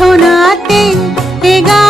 সোনাতে গা